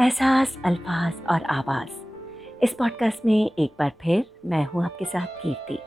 एहसास, अल्फाज और आवाज़। इस पॉडकास्ट में एक बार फिर मैं हूँ आपके साथ कीर्ति।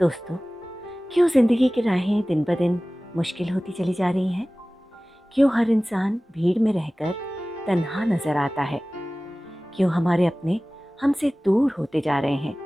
दोस्तों, क्यों ज़िंदगी की राहें दिन ब दिन मुश्किल होती चली जा रही हैं? क्यों हर इंसान भीड़ में रहकर तन्हा नज़र आता है? क्यों हमारे अपने हमसे दूर होते जा रहे हैं?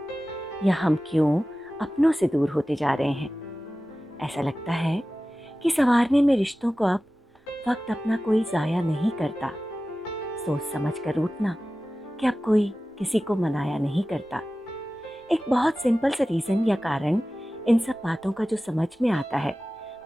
या हम क्यों अपनों से दूर होते जा रहे हैं? ऐसा लगता है कि संवारने में रिश्तों को अब वक्त अपना कोई ज़ाया नहीं करता। सोच समझ कर उठना कि अब कोई किसी को मनाया नहीं करता। एक बहुत सिंपल सा रीज़न या कारण इन सब बातों का जो समझ में आता है,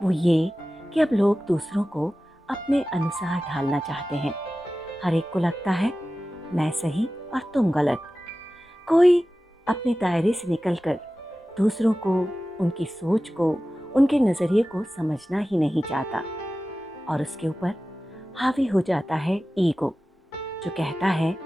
वो ये कि अब लोग दूसरों को अपने अनुसार ढालना चाहते हैं। हर एक को लगता है, मैं सही और तुम गलत। कोई अपने दायरे से निकलकर दूसरों को, उनकी सोच को, उनके नज़रिए को समझना ही नहीं चाहता और उसके ऊपर हावी हो जाता है ईगो। जो कहता है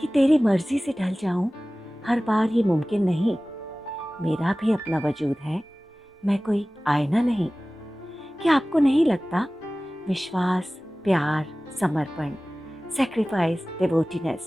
कि तेरी मर्ज़ी से ढल जाऊँ, हर बार ये मुमकिन नहीं। मेरा भी अपना वजूद है, मैं कोई आईना नहीं। क्या आपको नहीं लगता? विश्वास, प्यार, समर्पण सेक्रीफाइस डिवोटीनेस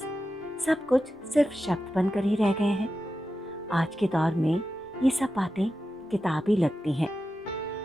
सब कुछ सिर्फ़ शब्द बनकर ही रह गए हैं। आज के दौर में ये सब बातें किताबी लगती हैं।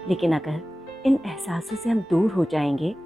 लेकिन अगर इन एहसासों से हम दूर हो जाएँगे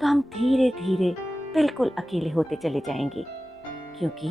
तो हम धीरे धीरे बिल्कुल अकेले होते चले जाएँगे। क्योंकि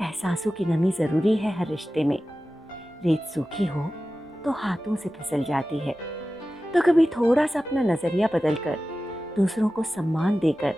एहसासों की नमी ज़रूरी है हर रिश्ते में। रेत सूखी हो तो हाथों से फिसल जाती है। तो कभी थोड़ा सा अपना नज़रिया बदल कर दूसरों को सम्मान देकर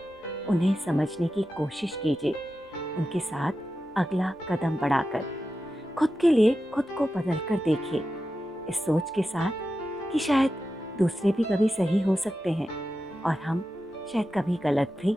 उन्हें समझने की कोशिश कीजिए। उनके साथ अगला कदम बढ़ाकर, खुद के लिए खुद को बदल कर देखिए। इस सोच के साथ कि शायद दूसरे भी कभी सही हो सकते हैं और हम शायद कभी गलत भी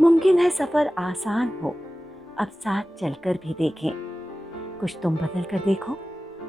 मुमकिन है सफ़र आसान हो। अब साथ चलकर भी देखें। कुछ तुम बदल कर देखो,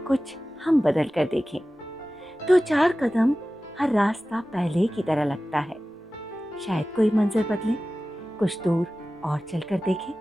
कुछ हम बदल कर देखें। दो चार कदम हर रास्ता पहले की तरह लगता है। शायद कोई मंजर बदले, कुछ दूर और चल कर देखें।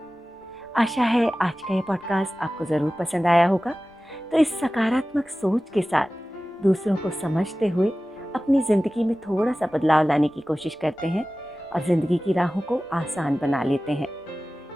आशा है आज का ये पॉडकास्ट आपको ज़रूर पसंद आया होगा। तो इस सकारात्मक सोच के साथ दूसरों को समझते हुए अपनी ज़िंदगी में थोड़ा सा बदलाव लाने की कोशिश करते हैं। और ज़िंदगी की राहों को आसान बना लेते हैं।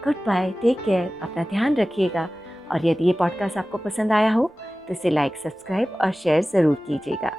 गुड बाय टेक केयर अपना ध्यान रखिएगा। और यदि ये पॉडकास्ट आपको पसंद आया हो तो इसे लाइक सब्सक्राइब और शेयर ज़रूर कीजिएगा।